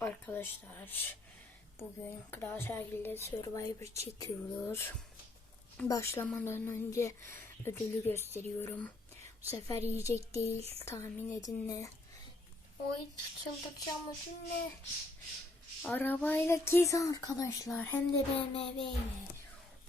Arkadaşlar bugün Kral Şergil'de Survivor çekiyoruz. Başlamadan önce ödülü gösteriyorum. Bu sefer yiyecek değil tahmin edin ne? Oy çıldıracağım ödül ne? Arabayla gez arkadaşlar hem de BMW ile.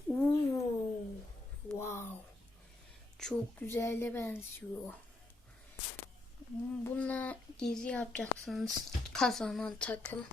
Uuu, wow. Çok güzele benziyor. Bununla gezi yapacaksınız kazanan takım.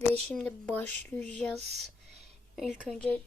Ve şimdi başlayacağız. İlk önce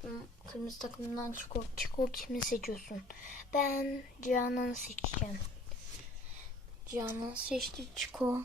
kırmızı takımdan Çiko. Çiko kimi seçiyorsun? Ben Canan'ı seçeceğim. Canan seçti Çiko.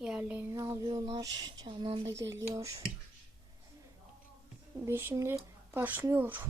Yerlerini alıyorlar. Canan da geliyor. Ve şimdi başlıyor.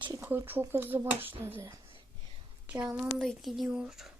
Çiko çok hızlı başladı. Canan da gidiyor.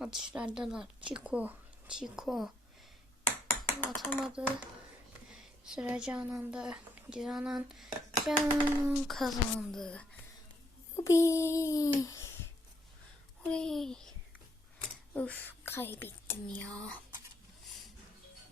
Atışlardalar. Çiko. Çiko. Atamadı. Sıra Canan'da. Canan. Canan kazandı. Ubi. Oley. Uf kaybettim ya.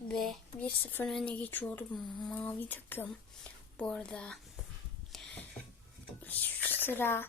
Ve 1-0 öne geçiyorum. Mavi takım. Bu arada sıra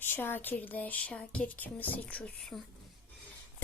Şakir'de. Şakir kimi seçiyorsun?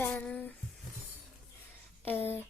Ben e,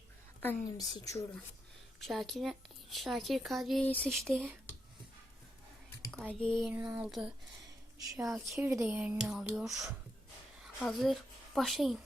annemi seçiyorum. Şakir, Şakir Kadriye'yi seçti. Kadriye yerini aldı. Şakir de yerini alıyor. Hazır başlayın.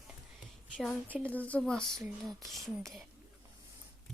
Şakir hızlı bastırdı şimdi.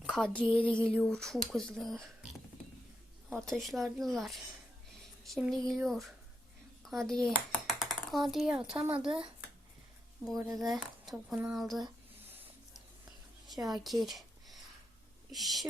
Kadriye de geliyor çok hızlı. Ateşlardılar. Şimdi geliyor. Kadriye. Kadriye atamadı. Bu arada topunu aldı. Şakir.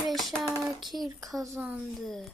Ve Şakir kazandı.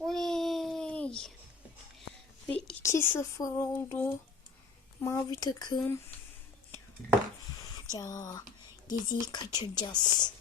Oley. Ve 2-0 oldu. Mavi takım. Ya geziyi kaçıracağız.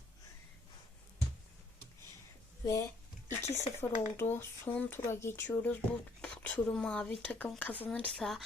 Ve 2-0 oldu. Son tura geçiyoruz. Bu turu mavi takım kazanırsa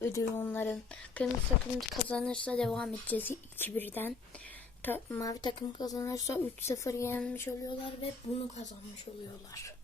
ödül onların. Kırmızı takım kazanırsa devam edeceğiz 2-1'den. Ta- mavi takım kazanırsa 3-0 yenmiş oluyorlar ve bunu kazanmış oluyorlar.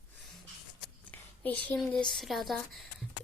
Ve şimdi sırada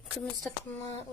kırmızı takımla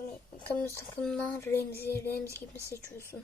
kırmızı takımdan Remzi Remzi gibi seçiyorsun.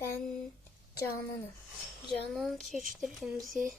Ben Canan'ı. Canan'ı seçti Remzi.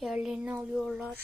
Yerlerini alıyorlar.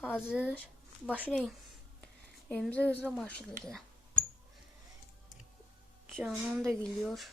Hazır. Başlayın. Remzi hızlı başladı. Canan da geliyor.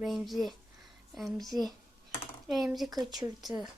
Remzi. Remzi. Remzi kaçırdı.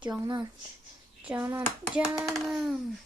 Canan. Canan. Canan.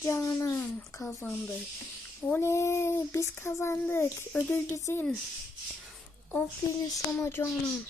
Canan kazandı. Oley biz kazandık. Ödül bizim. Aferin sana Canan.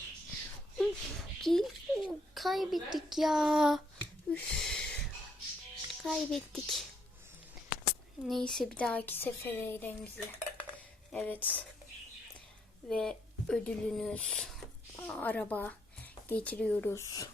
Üf, kaybettik ya. Üf, kaybettik. Neyse bir dahaki sefere Remzi. Evet. Ve ödülünüz araba getiriyoruz.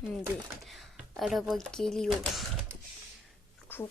Şimdi araba geliyor. Çok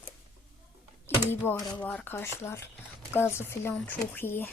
iyi bir araba arkadaşlar. Gazı falan çok iyi.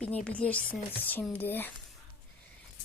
Binebilirsiniz şimdi.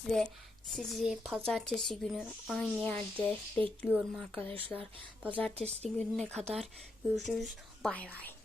Ve sizi pazartesi günü aynı yerde bekliyorum arkadaşlar. Pazartesi gününe kadar görüşürüz. Bay bay.